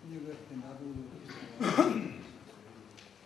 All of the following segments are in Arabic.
книгата надолу.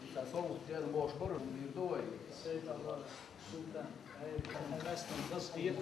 И това слово трябва да можеш първо да ми дува и сейта Аллах Султан. Местен тъспир,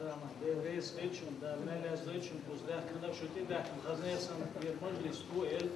да е изличен, да мен е изличен, поздях къдъв шути бях, хазнесен, jer мъжли стуел,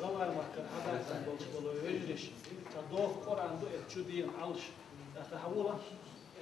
zavajmak kad hadatsan bolçkolu veriliş, ta doğ korandu et çudiyin alış, ta tahavula,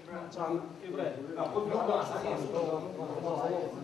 İbrahim. İbrahim.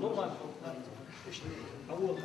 Normal. أول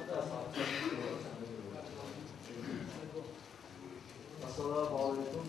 السلام عليكم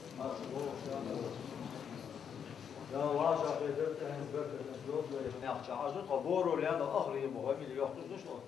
يا واجع قدرت أن برد الأسلوب ليخنع عزت قبور لأن أخري مهم اللي يخطش نشوف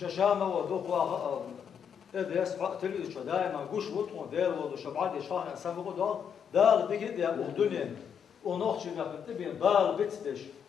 ششامة ودقوا إدرس تلي شو دائما قش وطن دير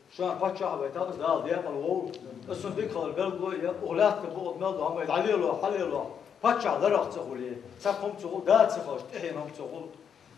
ودو شبعات يشاهن أسمه دال دال بيجي يا أردنيا ونوخش نحن تبين دال بتدش شان باتشا ويتابع دال ديال الوول السن ديك القلب يا أولاد كبوت ملو هم يتعليلو حليلو باتشا درخت تقولي سقم تقول دات سفاش تحينهم تقول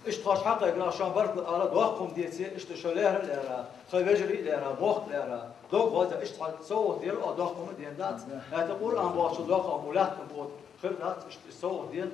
اشتغاش حقا يقنا شان برد على دوقكم ديتي اشتشوليها ليرا خيبجري ليرا بوخت ليرا دوق هذا اشتغال سوى ديال دوقكم ديال دات تقول أن بوش دوقكم ولادكم بوت خلات سوى ديال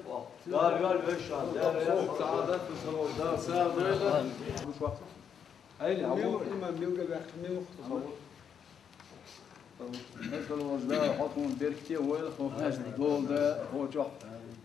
دار يال ويشان دار يال سعادات بصوت دار وقت هاي ميو إما ميو قبل ميو مثل وزدا حكم بيركتي ويل خوفناش دول ده هو جوح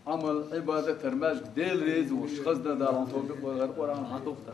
عمل عبادة ترماج ديل ريز وشخص ده داران توقف وغير قرآن حطوفتا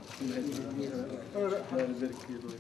بيركتي دوي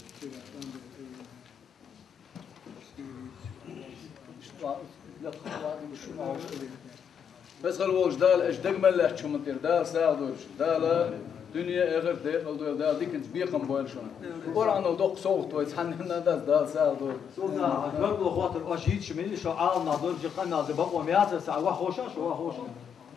بس خل وش دال إيش دقمة اللي شو منتير دال ساعدوش دال دنيا اغر دير أو دال دال ديك بيقم بويل شون قرآن ودق صوت ويتحنن دال دال ساعدوش سودا قبل خاطر اشيد شميل شو عال نهضر جقنا نهضر بقوا مئات ساعة وحوشا شو وحوشا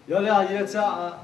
يلا هي ساعة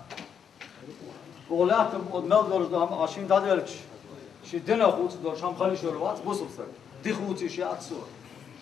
ولاتم ودمل دورز دام عشين دادلش شي دنا خوت دور شام خالي شروات بوسبسر دي خوتي شي اتسور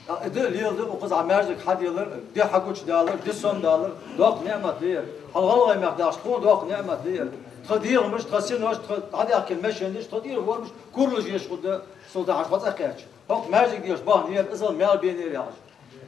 ادل يلد وقز عمرزك حد يلر دي حقوش دالر دي سون دالر دوق نعمة دير هالغل غير مقداش تكون دوق نعمة دير تقدير مش تخسين مش هذه أكل مش عندش تقدير هو مش كل شيء يشقد سودا عش بس أكيد هوك ماجيك ديش بان دير إزل مال بينير يعش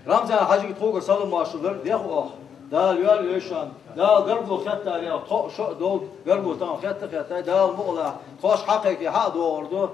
رمزان حاجة تقول سلام ماشولر ديخو أخ دال يال يشان دال قربو خطة يا خو شو دول قربو تام خطة خطة دال مغلا خوش حقك حق دوردو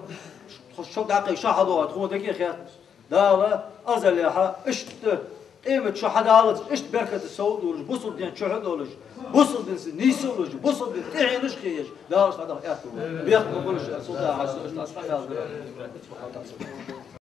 شو دقيق شو دور تكون دقيق خط Dağla az əliyaha ışıtdı. Eymi çoha dağılır. İşte berkatı soğuk olur. Busul diyen çoha da olur. Busul dinsi nisi olur. Busul din tihin iş giyir. Dağılır sadak yaktı. Bir yaktı konuşur. Sultan Hasan. Aslan yazdı.